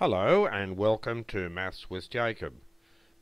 Hello and welcome to Maths with Jacob.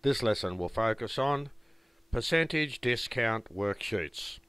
This lesson will focus on percentage discount worksheets.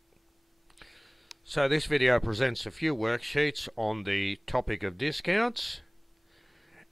So this video presents a few worksheets on the topic of discounts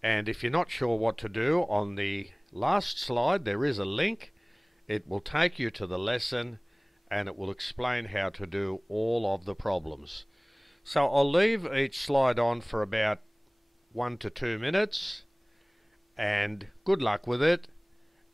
and if you're not sure what to do on the last slide there is a link. It will take you to the lesson and it will explain how to do all of the problems. So I'll leave each slide on for about one to two minutes and good luck with it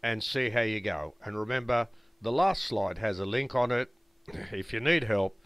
and see how you go. And remember, the last slide has a link on it. if you need help,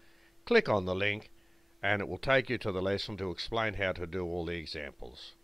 click on the link and it will take you to the lesson to explain how to do all the examples.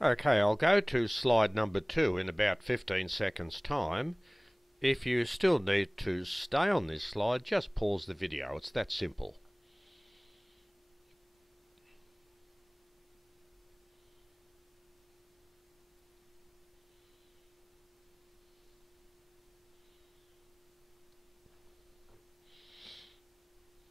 Okay, I'll go to slide number two in about 15 seconds time. If you still need to stay on this slide, just pause the video. It's that simple.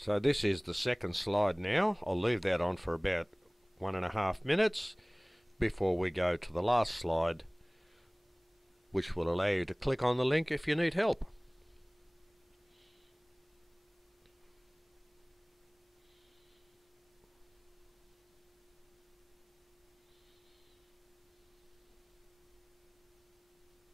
So this is the second slide now. I'll leave that on for about one and a half minutes before we go to the last slide which will allow you to click on the link if you need help.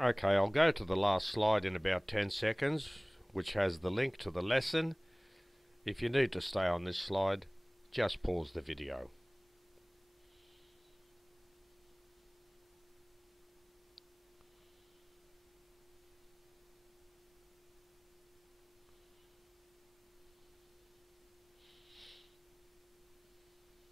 Okay, I'll go to the last slide in about 10 seconds, which has the link to the lesson. If you need to stay on this slide, just pause the video.